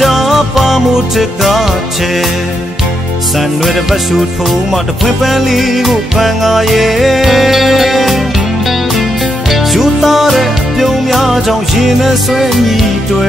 ကြပါမှုတကချေစံရွယ်တဲ့ဘတ်ရှူထိုးမှတပွင့်ပန်းလေးကိုပန်းငါရဲ့ယူသားတဲ့အပြုံးများကြောင့်ရင်နဲ့ဆွဲညီတွေ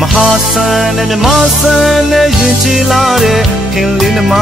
မဟာဆန်နဲ့မြမဆန်နဲ့ရင်ချီလာတဲ့ခင်လေးနှမ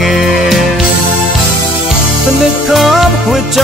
ငယ်တနစ်ခါခွေကြ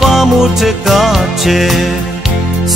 ပါမှုတကချေ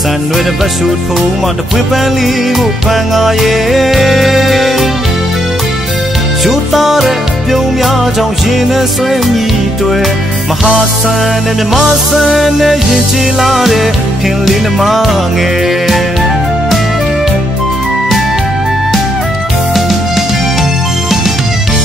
စံရွယ်တဲ့ဘတ်ရှူထိုးမှတပွင့်ပန်းလေးကိုပန်းငါရဲ့ယူသားတဲ့အပြုံးများကြောင့်ရင်နဲ့ဆွဲညီတွေမဟာဆန်နဲ့မြမဆန်နဲ့ရင်ချီလာတဲ့ခင်လေးနှမငယ်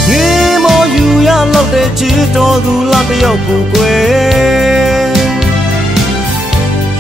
နေမောယူရလောက်တဲ့ချီတော်သူလာတယောက်ကိုကွယ်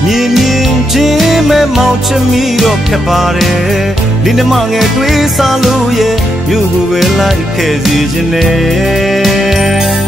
မြင်မြင် ချင်းမဲ့မောင်ချမီတော့ခက်ပါတယ်ဒီနှမငယ်တွေးစားလို့ရဲ့မြို့ကိုပဲလိုက်ခဲ့စီခြင်းနဲ့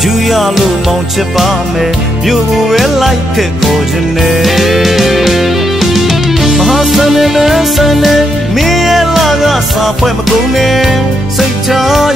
ယူရလို့မောင်ချစ်ပါမယ်မြို့ကိုပဲလိုက်ခဲ့ခေါ်ခြင်းနဲ့မဟာစနေနဲ့စနေမင်းရဲ့လာကစာဖွဲ့မကုန်နဲ့စိတ်ချ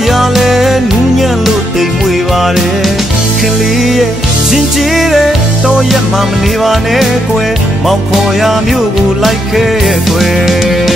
ရလဲနူးညံ့လို့တိမ်မွေပါတယ်ခင်လေးရဲ့ ရှင်ကြည်တဲ့တော့ရမှမနေပါနဲ့ကွယ်မောင်ခေါ်ရမြို့ကိုလိုက်ခဲ့ရဲ့ကွယ်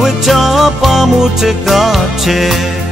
ခွေချပါမှုတကချေ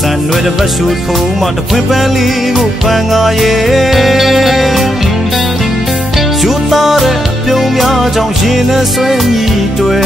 စံရွယ်တဲ့ဘတ်ရှူထိုးမှတပွင့်ပန်းလေးကိုပန်းငါရဲ့ယူသားတဲ့အပြုံးများကြောင့်ရင်နဲ့ဆွဲညီတွေ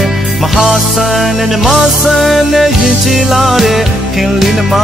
မဟာဆန်နဲ့မြမဆန်နဲ့ရင်ချီလာတဲ့ခင်လေးနှမ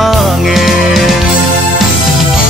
ငယ်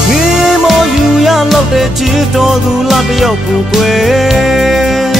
ဝီမောယူရလောက်တဲ့ချီတော်သူလာတယောက်ကိုကွယ်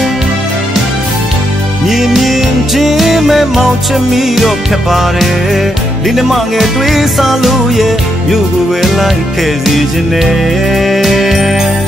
မြင်မြင်ချင်းမဲ့မောင်ချမီတော့ခက်ပါတယ် ဒီနှမငယ်တွေးစားလို့ရဲ့မြို့ကိုပဲလိုက်ခဲ့စီခြင်းနဲ့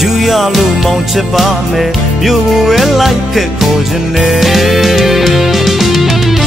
ယူရလို့မောင်ချစ်ပါမယ်မြို့ကိုပဲလိုက်ခဲ့ခေါ်ခြင်းနဲ့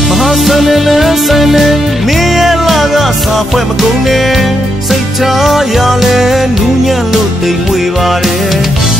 မဟာစနေနဲ့စနေမင်းရဲ့လာကစာဖွဲ့မကုန်နဲ့စိတ်ချရလဲနူးညံ့လို့တိမ်မွေပါတယ်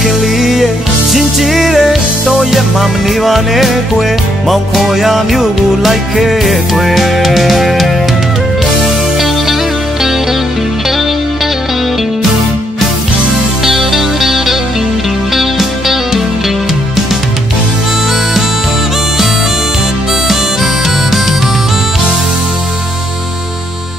ခင်လေးရဲ့ရှင်ကြည်တဲ့တော့ရမှမနေပါနဲ့ကွယ်မောင်ခေါ်ရမျိုးကိုလိုက်ခဲ့ကွယ်